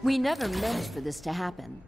We never meant for this to happen.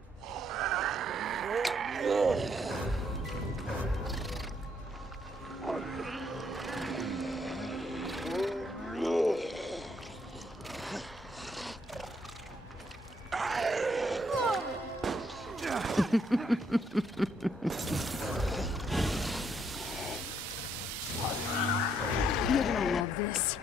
You're gonna love this.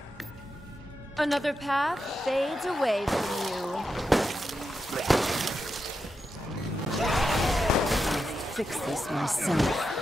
Another path fades away from you. Fix this myself.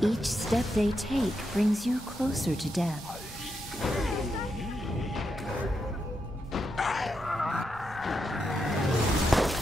Each step they take brings you closer to death.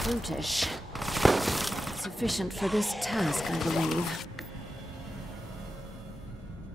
Brutish. Sufficient for this task, I believe.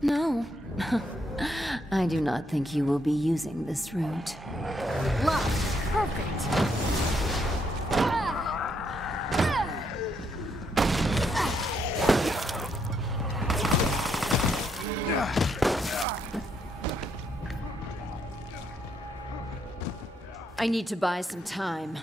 No. I do not think you will be using this route. Love. Perfect. I need to buy some time.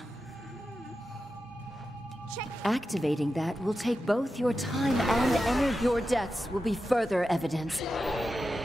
Activating that will take both your time and energy. Your deaths will be further evidence.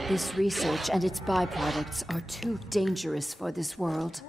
This research and its byproducts are too dangerous for this world.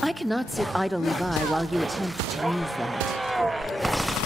I cannot sit idly by while you attempt to use that.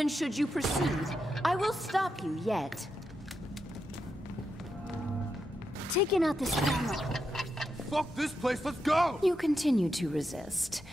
Even should you proceed, I will stop you yet. Taking out this camera. Fuck this place, let's go! You continue to resist.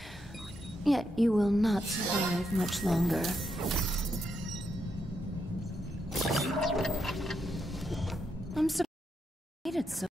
Yet you will not survive much longer. I'm surprised you it so.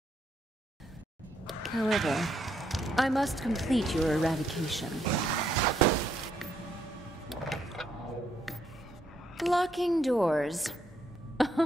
However, I must complete your eradication. Locking doors. If it's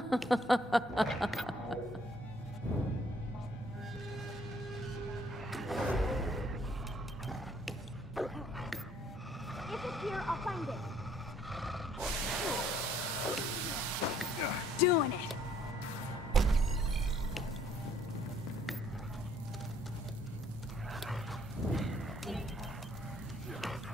here, I'll find it.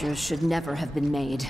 These should never have been made.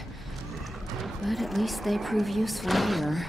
But at least they prove useful here.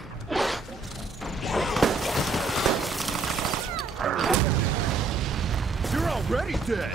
You're already dead!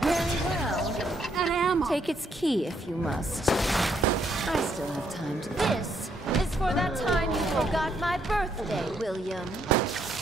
Very well. Out ammo. Take its key if you must. I still have time to. This is for that time you forgot my birthday, William.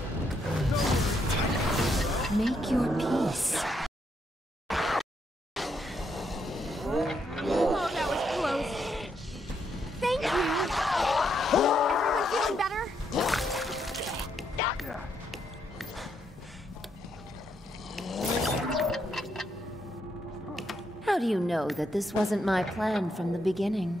Know that this wasn't my plan from the beginning?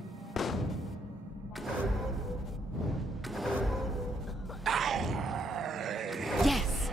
Yes!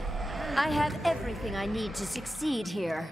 I have everything I need to succeed here.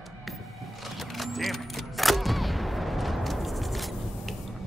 Damn it.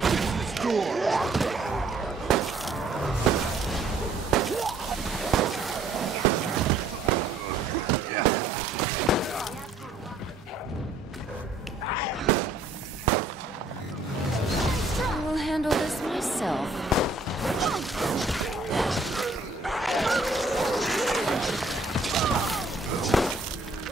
This door!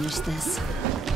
Finish this.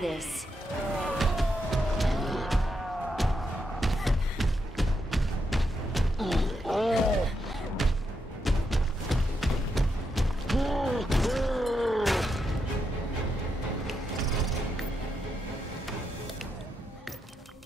This.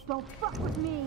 Don't fuck with me.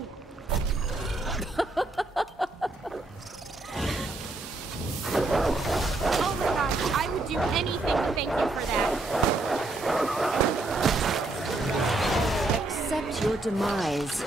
Demise.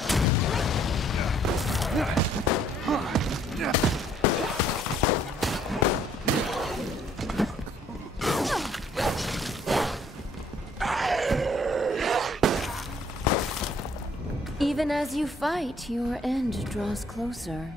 Even as you fight, your end draws closer.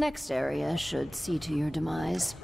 Next area should see to your demise.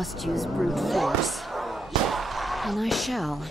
must use brute force. And I shall.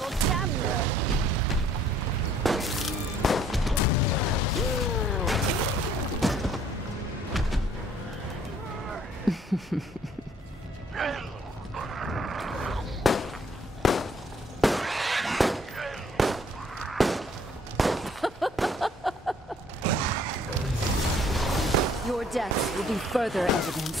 Deaths will be further evidence.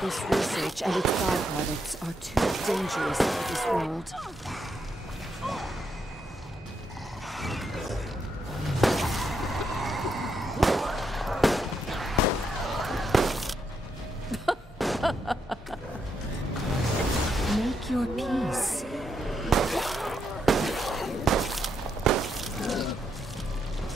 This research and its byproducts are too dangerous for this world.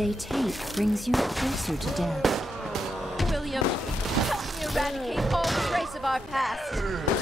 They take brings you closer to death. William, help me eradicate all trace of our past,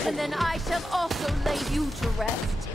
and then I shall also lay you to rest.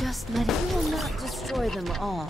Just let it. You will not destroy them all.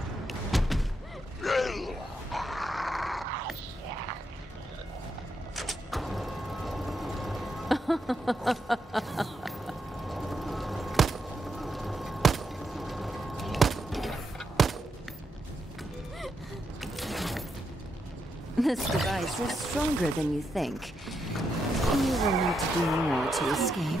This device is stronger than you think. You will need to do more to escape.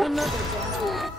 Another death.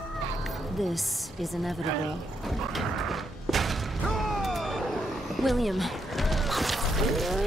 This is inevitable. William,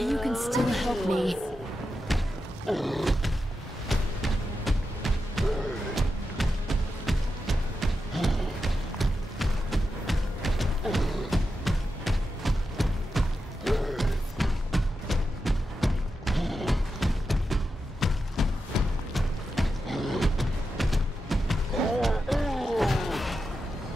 You can still help me.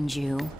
Find you.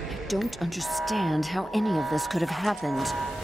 I don't understand how any of this could have happened.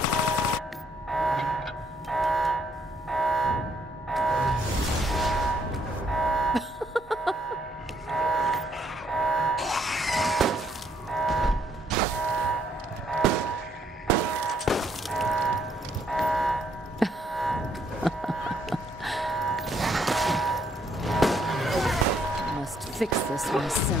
Fix this myself.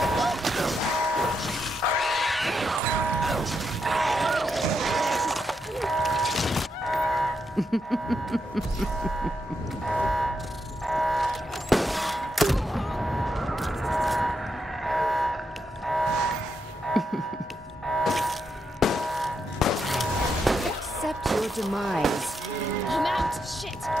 Accept your demise. I'm out. Shit.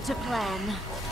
To plan.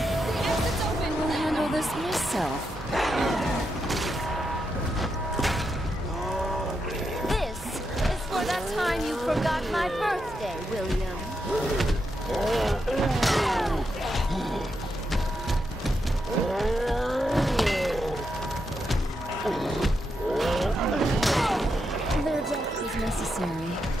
Their death is necessary.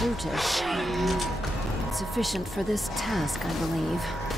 Brutish. Sufficient for this task, I believe.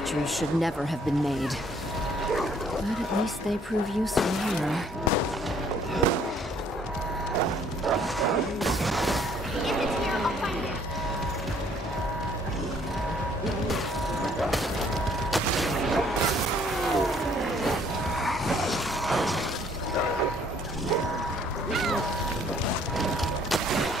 Creatures should never have been made. But at least they prove useful here.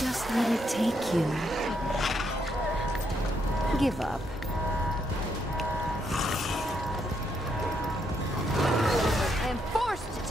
Just let it take you.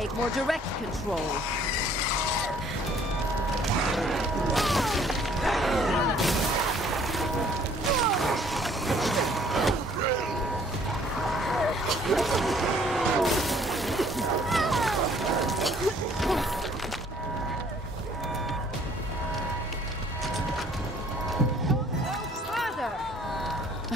Take more direct control.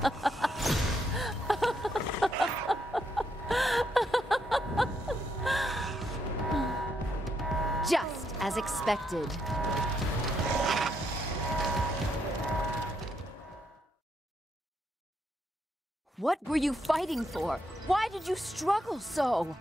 Just What were you fighting for? Why did you struggle so?